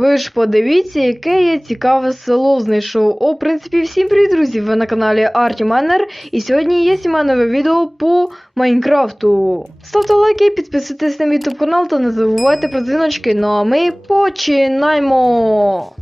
Ви ж подивіться, яке я цікаве село знайшов. О, в принципі, всім привіт, друзі! Ви на каналі Арті Майнер. і сьогодні є нове відео по Майнкрафту. Ставте лайки, підписуйтесь на мій ютуб канал та не забувайте про дзвіночки. Ну а ми починаємо!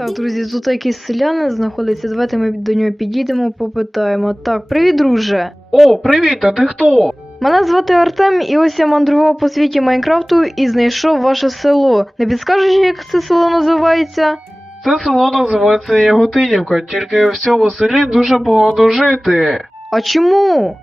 Так, друзі, тут якийсь селянин знаходиться. Давайте ми до нього підійдемо, попитаємо. Так, привіт, друже. О, привіт, а ти хто? Мене звати Артем, і ось я мандрував по світі Майнкрафту і знайшов ваше село. Не підскажеш, як це село називається? Це село називається Яготинівка, тільки в цьому селі дуже погано жити. А чому?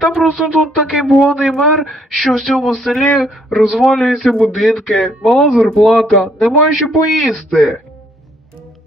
Та просто тут такий поганий мер, що в цьому селі розвалюються будинки, мала зарплата, немає що поїсти.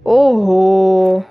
Ого.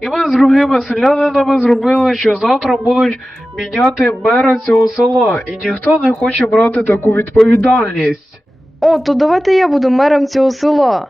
І ми з другими селянинами зробили, що завтра будуть міняти мера цього села, і ніхто не хоче брати таку відповідальність. О, то давайте я буду мером цього села.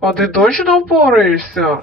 А ти точно впораєшся?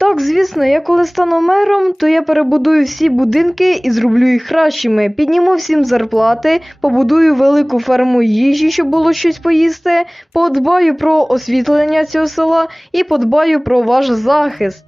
Так, звісно, я коли стану мером, то я перебудую всі будинки і зроблю їх кращими. Підніму всім зарплати, побудую велику ферму їжі, щоб було щось поїсти, подбаю про освітлення цього села і подбаю про ваш захист.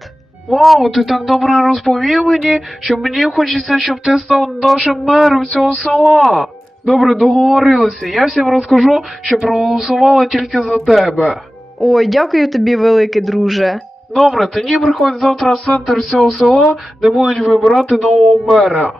Вау, ти так добре розповів мені, що мені хочеться, щоб ти став нашим мером цього села. Добре, договорилися. Я всім розкажу, що проголосували тільки за тебе. Ой, дякую тобі, великий друже. Добре, тоді приходь завтра в центр цього села, де будуть вибирати нового мера.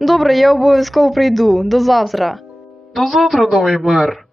Добре, я обов'язково прийду. До завтра. До завтра, новий мер.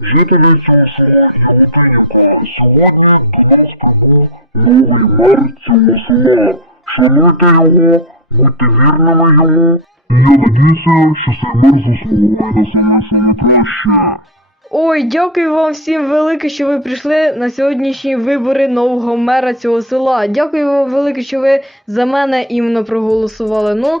Жителі цього села Яготинівка, сьогодні до нас прибув новий мер цього села. Шануйте його, будьте вірними йому. Я надіюся, що цей мер заслуговує на своє своє краще. Ой, дякую вам всім велике, що ви прийшли на сьогоднішні вибори нового мера цього села. Дякую вам велике, що ви за мене іменно проголосували. Ну,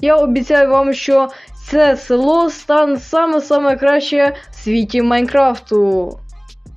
я обіцяю вам, що це село стане саме-саме краще в світі Майнкрафту.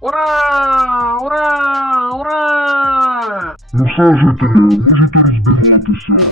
Ура! Ура! Ура! Ну все, жителі, можете розбігатися.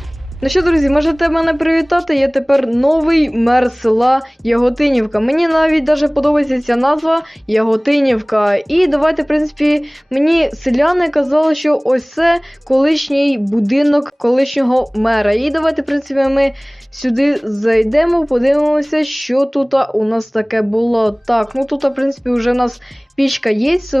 Ну що, друзі, можете мене привітати. Я тепер новий мер села Яготинівка. Мені навіть даже подобається ця назва Яготинівка. І давайте, в принципі, мені селяни казали, що ось це колишній будинок колишнього мера. І давайте, в принципі, ми сюди зайдемо, подивимося, що тут у нас таке було. Так, ну тут, в принципі, вже у нас пічка є, це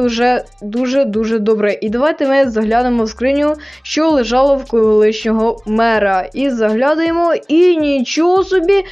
вже дуже-дуже добре. І давайте ми заглянемо в скриню, що лежало в колишнього мера. І заглядаємо, і нічого собі.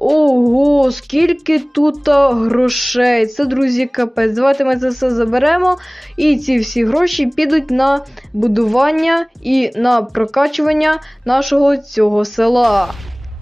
Ого, скільки тут грошей. Це, друзі, капець. Давайте ми це все заберемо. І ці всі гроші підуть на будування і на прокачування нашого цього села.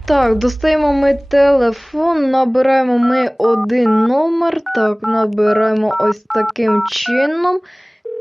Так, достаємо ми телефон, набираємо ми один номер. Так, набираємо ось таким чином.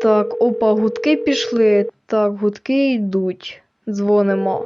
Так, опа, гудки пішли. Так, гудки йдуть. Дзвонимо.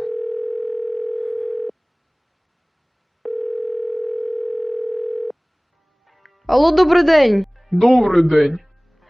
Алло, добрий день. Добрий день.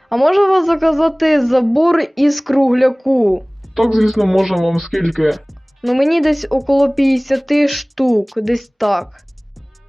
А можна вас заказати забор із кругляку? Так, звісно, можемо вам скільки. Ну мені десь около 50 штук, десь так.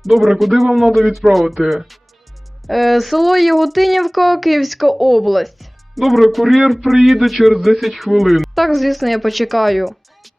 Добре, куди вам треба відправити? Е, село Яготинівка, Київська область. Добре, кур'єр приїде через 10 хвилин. Так, звісно, я почекаю.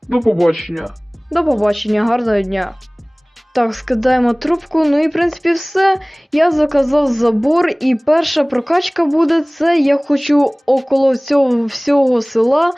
До побачення. До побачення, гарного дня. Так, скидаємо трубку. Ну і в принципі все. Я заказав забор, і перша прокачка буде це. Я хочу около цього всього села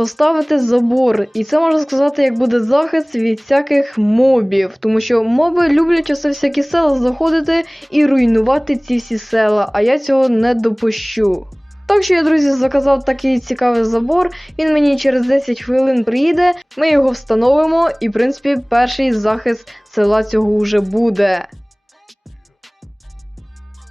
поставити забор. І це можна сказати, як буде захист від всяких мобів. Тому що моби люблять оце всякі села заходити і руйнувати ці всі села, а я цього не допущу. Так що я, друзі, заказав такий цікавий забор. Він мені через 10 хвилин приїде. Ми його встановимо, і, в принципі, перший захист села цього вже буде.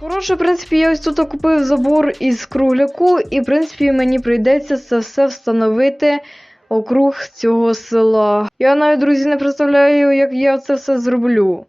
Коротше, в принципі, я ось тут купив забор із кругляку, і, в принципі, мені прийдеться це все встановити округ цього села. Я навіть, друзі, не представляю, як я це все зроблю.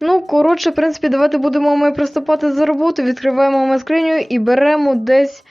Ну, коротше, в принципі, давайте будемо ми приступати за роботу, відкриваємо ми скриню і беремо десь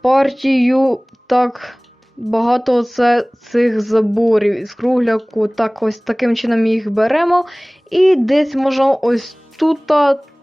партію так багато оце цих заборів із кругляку. Так, ось таким чином їх беремо. І десь можна ось тут.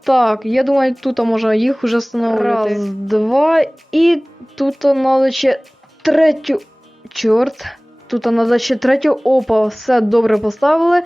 Так, я думаю, тут можна їх вже встановити. Раз, два. І тут треба ще третю. Чорт. Тут треба ще третю. Опа, все добре поставили.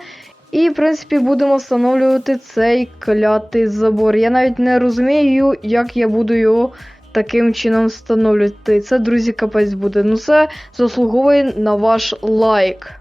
І, в принципі, будемо встановлювати цей клятий забор. Я навіть не розумію, як я буду його таким чином встановлювати. Це, друзі, капець буде. Ну, це заслуговує на ваш лайк.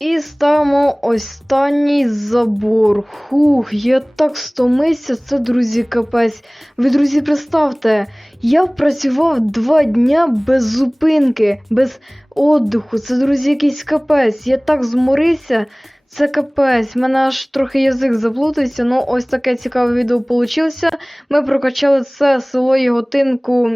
І ставимо останній забор. Хух, я так стомився, це, друзі, капець. Ви, друзі, представте, я працював два дня без зупинки, без отдиху. Це, друзі, якийсь капець. Я так зморився. Це капець, в мене аж трохи язик заплутався. Ну, ось таке цікаве відео вийшло. Ми прокачали це село Яготинку.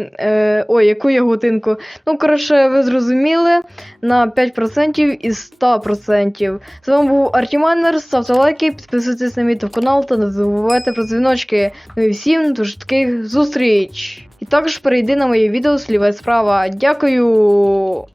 Е, ой, яку Яготинку? Ну, коротше, ви зрозуміли, на 5% із 100%. З вами був Артімайнер, ставте лайки, підписуйтесь на мій канал та не забувайте про дзвіночки. Ну і всім дуже таких зустріч! І також перейди на моє відео сліва і справа. Дякую!